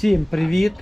Всім привіт!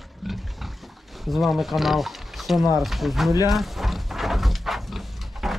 З вами канал Сонарство з нуля.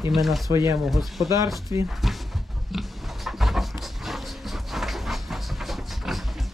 І ми на своєму господарстві.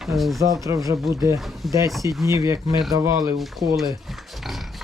Е, Завтра вже буде 10 днів, як ми давали уколи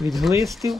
від глистів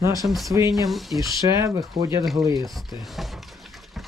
нашим свиням і ще виходять глисти.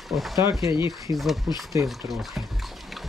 От так я їх і запустив трохи.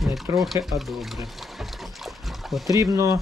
Не трохи, а добре. Потрібно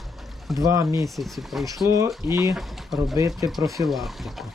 2 місяці пройшло і робити профілактику.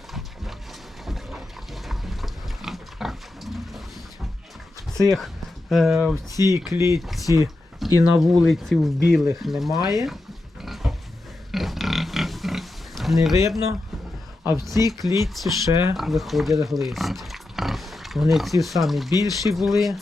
Цих е, в цій клітці і на вулиці в білих немає. Не видно. А в цій клітці ще виходять глисти. Вони ці самі більші були.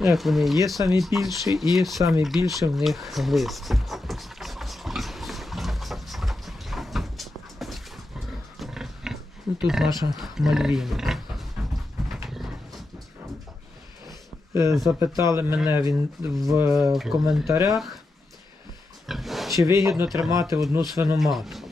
Як вони є самі більші і самі більше в них глисти. Ну, Тут наша мальвінка. Е, Запитали мене він в коментарях, чи вигідно тримати одну свиноматку.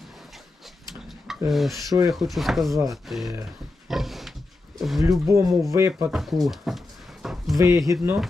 Е, Що я хочу сказати? В будь-якому випадку вигідно.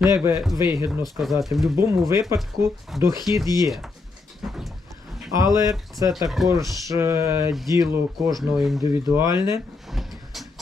Ну, як би вигідно сказати, в будь-якому випадку дохід є. Але це також е, діло кожного індивідуальне.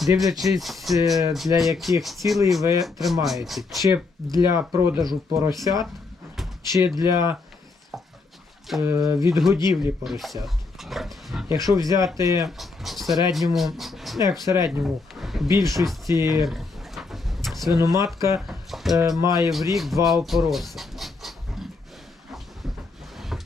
Дивлячись, е, для яких цілей ви тримаєте. Чи для продажу поросят, чи для е, відгодівлі поросят. Якщо взяти в середньому, ну, як в середньому, в більшості свиноматка е, має в рік два опороси.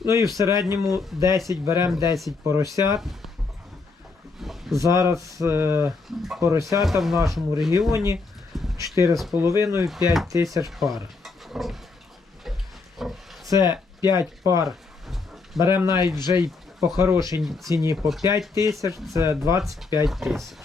Ну і в середньому 10 беремо 10 поросят. Зараз е, поросята в нашому регіоні 4,5-5 тисяч пар. Це 5 пар. Беремо навіть вже й по хорошій ціні по 5 тисяч, це 25 тисяч.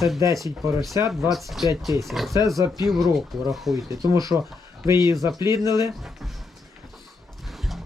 Це 10 поросят, 25 тисяч. Це за півроку рахуйте. Тому що ви її запліднили.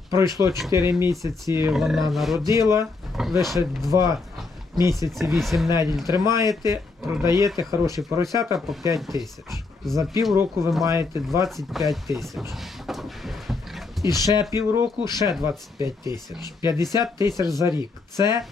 Пройшло 4 місяці, вона народила. Ви ще 2 місяці 8 неділь тримаєте, продаєте хороші поросята по 5 тисяч. За півроку ви маєте 25 тисяч. І ще півроку, ще 25 тисяч. 50 тисяч за рік. Це,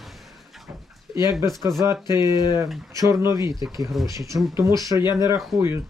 як би сказати, чорнові такі гроші. Чому? Тому що я не рахую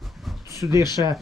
сюди ще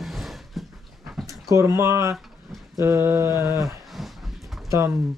корма, е, там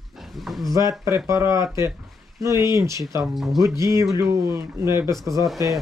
ветпрепарати, ну і інші там годівлю, ну як би сказати,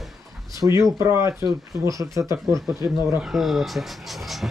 свою працю, тому що це також потрібно враховувати.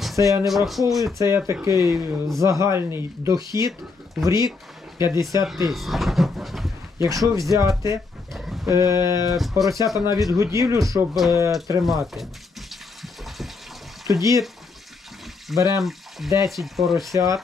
Це я не враховую, це я такий загальний дохід в рік 50 тисяч. Якщо взяти поросята на відгодівлю, щоб е, тримати, тоді беремо 10 поросят,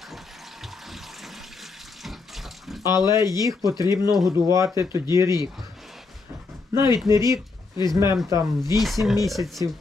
але їх потрібно годувати тоді рік. Навіть не рік, візьмемо там 8 місяців,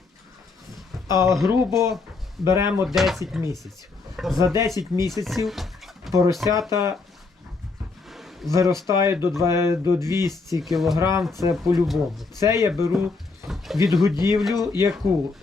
а грубо беремо 10 місяців. За 10 місяців поросята виростають до 200 кг, це по-любому. Це я беру відгодівлю, яку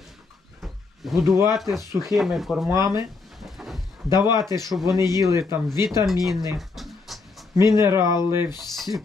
годувати сухими кормами, давати, щоб вони їли там вітаміни, мінерали,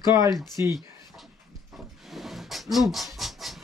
кальцій. Ну,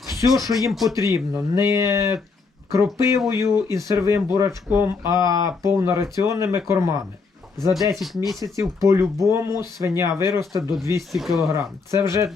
все, що їм потрібно. Не кропивою і сирвим бурачком, а повнораціонними кормами. За 10 місяців по-любому свиня виросте до 200 кг. Це вже,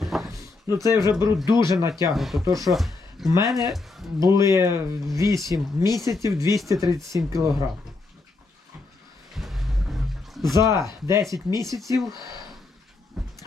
ну це я вже беру дуже натягнуто, тому що в мене були 8 місяців 237 кг. За 10 місяців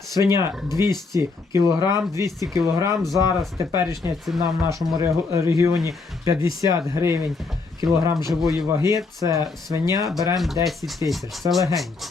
свиня 200 кг, 200 кг. Зараз теперішня ціна в нашому регіоні 50 гривень кілограм живої ваги. Це свиня беремо 10 тисяч. Це легенько.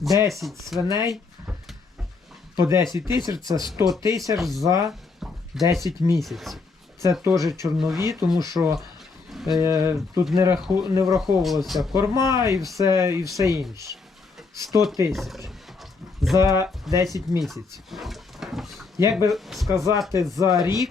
10 свиней по 10 тисяч це 100 тисяч за 10 місяців. Це теж чорнові, тому що Е, Тут не, раху, не враховувалося корма і все, і все інше. 100 тисяч за 10 місяців. Як би сказати, за рік,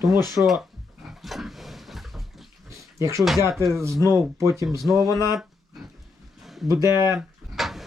тому що якщо взяти знов, потім знову вона буде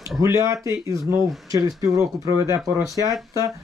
гуляти і знов через півроку проведе поросятта,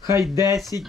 хай 10,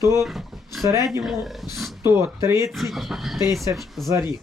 то в середньому 130 тисяч за рік.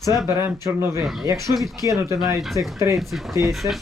Це беремо чорновини. Якщо відкинути навіть цих 30 тисяч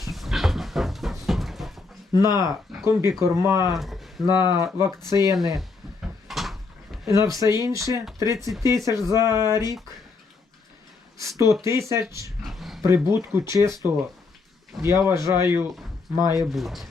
на комбікорма, на вакцини на все інше, 30 тисяч за рік, 100 тисяч прибутку чистого, я вважаю, має бути.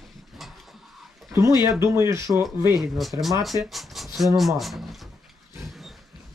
Тому я думаю, що вигідно тримати свиноматку.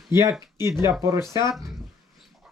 Як і для поросят,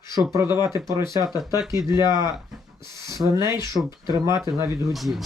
щоб продавати поросята, так і для свиней, щоб тримати на відгодівлі.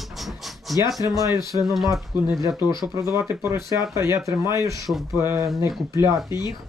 Я тримаю свиноматку не для того, щоб продавати поросята, я тримаю, щоб е, не купляти їх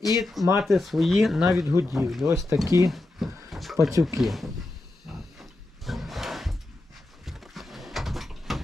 і мати свої на відгодівлі. Ось такі пацюки.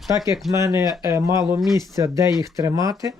Так як в мене е, мало місця, де їх тримати,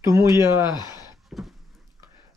тому я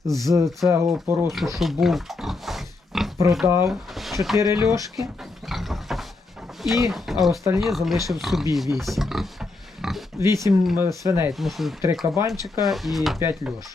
з цього поросу, що був, продав 4 льошки. І, а остальні залишив собі 8. 8 свиней, тому що 3 кабанчика і 5 льош.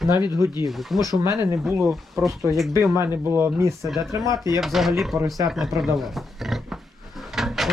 На відгодівлю. Тому що в мене не було просто, якби в мене було місце де тримати, я б взагалі поросят не продавав.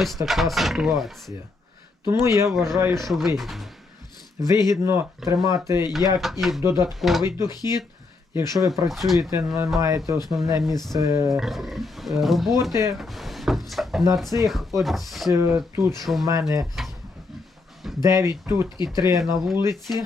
Ось така ситуація. Тому я вважаю, що вигідно. Вигідно тримати як і додатковий дохід. Якщо ви працюєте, маєте основне місце е, роботи. На цих, ось е, тут, що в мене 9 тут і 3 на вулиці,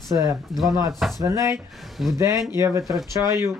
це 12 свиней. В день я витрачаю,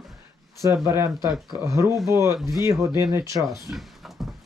це беремо так грубо 2 години часу.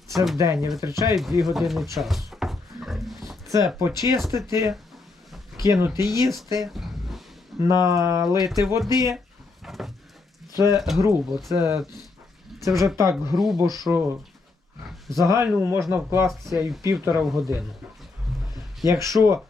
Це в день я витрачаю 2 години часу. Це почистити, кинути їсти, налити води. Це грубо. Це, це вже так грубо, що в загальному можна вкластися і в півтора в годину. Якщо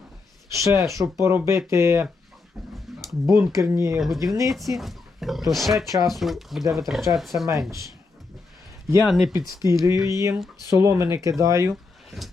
ще, щоб поробити бункерні годівниці, то ще часу буде витрачатися менше. Я не підстілюю їм, соломи не кидаю,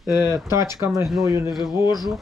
е, тачками гною не вивожу.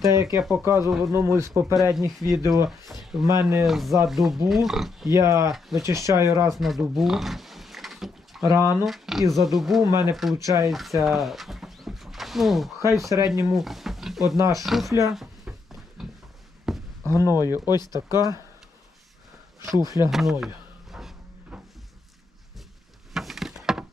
Те, як я показував в одному з попередніх відео, в мене за добу я вичищаю раз на добу рано, і за добу в мене виходить, ну, хай в середньому одна шуфля гною. Ось така шуфля гною.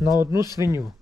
На одну свиню.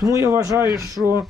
Тому я вважаю, що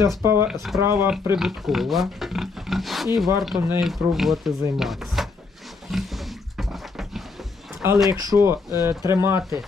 ця справа, справа прибуткова і варто нею пробувати займатися. Але якщо е, тримати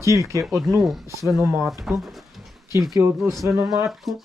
тільки одну свиноматку, тільки одну свиноматку,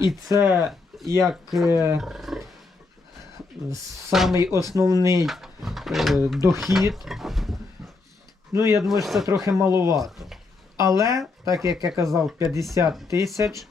і це як е, самий основний е, дохід, ну я думаю, що це трохи маловато. Але, так як я казав, 50 тисяч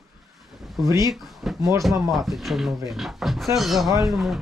в рік можна мати чорновину. Це в загальному,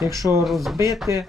якщо розбити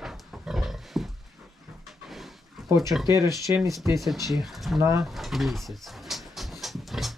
по 4 з чимось тисячі на місяць.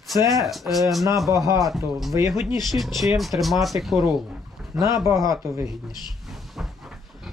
Це е, набагато вигідніше, чим тримати корову. Набагато вигідніше.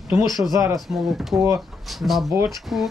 Тому що зараз молоко на бочку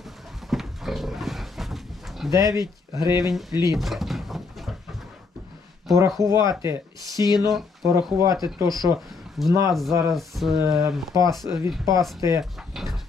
9 гривень літр. Порахувати сіно, порахувати те, що в нас зараз е, пас, відпасти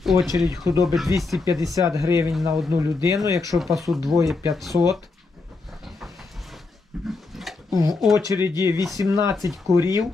очередь худоби 250 гривень на одну людину, якщо пасуть двоє 500. В очереді 18 корів.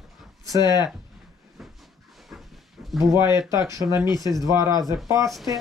Це буває так, що на місяць два рази пасти.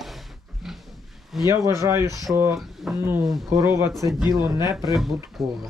Я вважаю, що ну, корова це діло не прибуткове.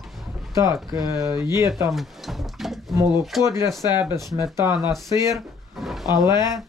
Так, е, є там молоко для себе, сметана, сир. Але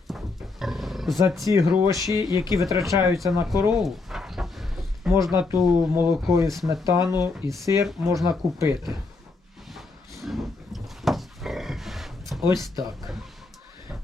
за ці гроші, які витрачаються на корову, можна ту молоко і сметану і сир можна купити. Ось так.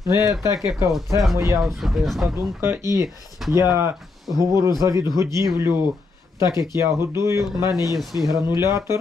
Ну, я так як кажу, це моя особиста думка. І я говорю за відгодівлю, так як я годую. У мене є свій гранулятор.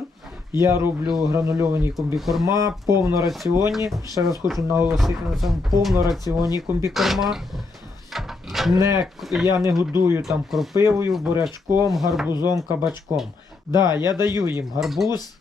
Я роблю гранульовані комбікорма, повнораціонні. Ще раз хочу наголосити на цьому повнораціонні комбікорма. Не, я не годую там кропивою, бурячком, гарбузом, кабачком. Да, я даю їм гарбуз,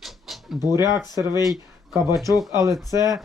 буряк сирвий, кабачок, але це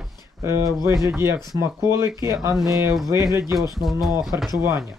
е, в вигляді як смаколики, а не в вигляді основного харчування.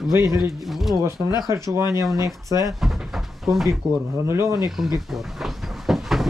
Вигляд, ну, основне харчування в них це комбікорм, гранульований комбікорм.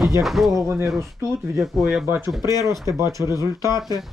Від якого вони ростуть, від якого я бачу прирости, бачу результати.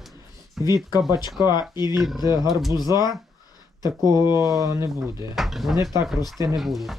Від кабачка і від гарбуза такого не буде. Вони так рости не будуть.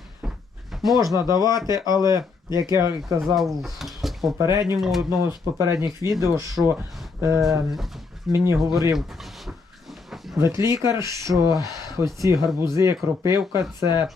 Можна давати, але як я казав в попередньому одному з попередніх відео, що е, мені говорив ветлікар, що ось ці гарбузи, кропивка це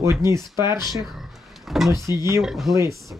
одні з перших носіїв глистів.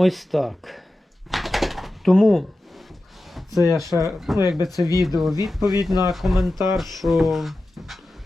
Ось так. Тому це я ще, ну якби це відео відповідь на коментар, що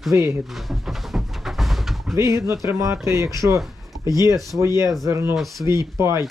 вигідно. Вигідно тримати, якщо є своє зерно, свій пай,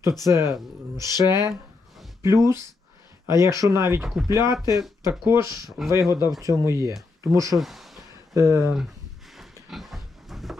то це ще плюс. А якщо навіть купляти, також вигода в цьому є. Тому що е,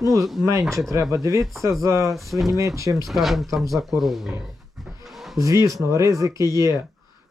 ну, менше треба дивитися за свиньми, чим, скажімо, там за коровою. Звісно, ризики є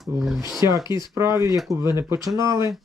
в всякій справі, яку б ви не починали.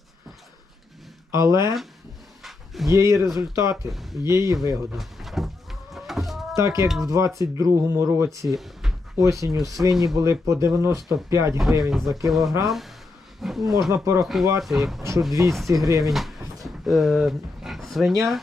Але є і результати, є і вигода. Так як в 22-му році осінню свині були по 95 гривень за кілограм, можна порахувати, якщо 200 гривень е, свиня,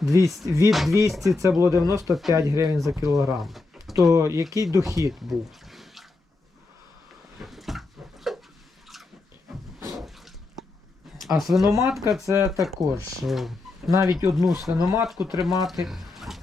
200, від 200 це було 95 гривень за кілограм. То який дохід був? А свиноматка це також. е, Навіть одну свиноматку тримати.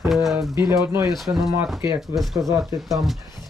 е, Біля одної свиноматки, як ви сказати, там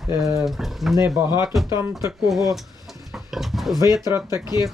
е, небагато там такого витрат таких.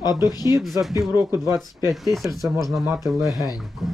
А дохід за півроку 25 тисяч це можна мати легенько.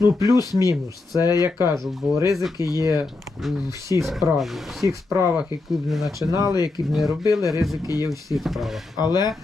Ну, плюс-мінус, це я кажу, бо ризики є у всій справі. У всіх справах, які б не починали, які б не робили, ризики є у всіх справах. Але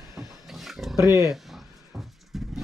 при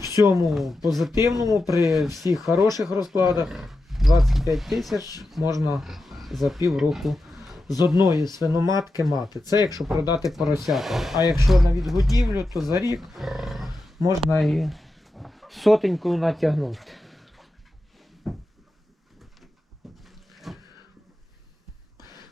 всьому позитивному, при всіх хороших розкладах 25 тисяч можна за півроку з одної свиноматки мати. Це якщо продати поросята. А якщо на відгодівлю, то за рік можна і сотеньку натягнути.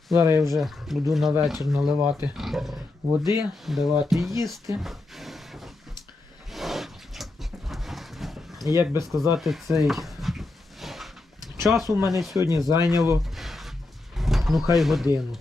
Зараз я вже буду на вечір наливати води, давати їсти. І як би сказати, цей час у мене сьогодні зайняло ну хай годину.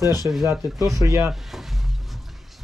Це ще взяти то, що я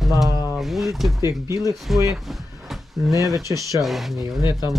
на вулиці тих білих своїх не вичищаю гній. Вони там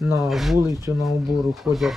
на вулицю на обору ходять,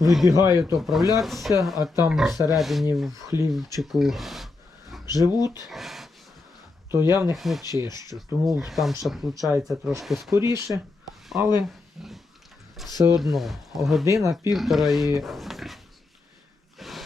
вибігають оправлятися, а там всередині в хлівчику живуть то я в них не чищу. Тому там ще виходить трошки скоріше, але все одно година, півтора і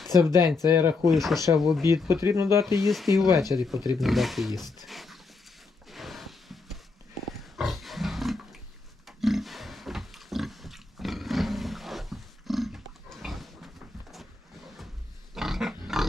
це в день. Це я рахую, що ще в обід потрібно дати їсти і ввечері потрібно дати їсти.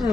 На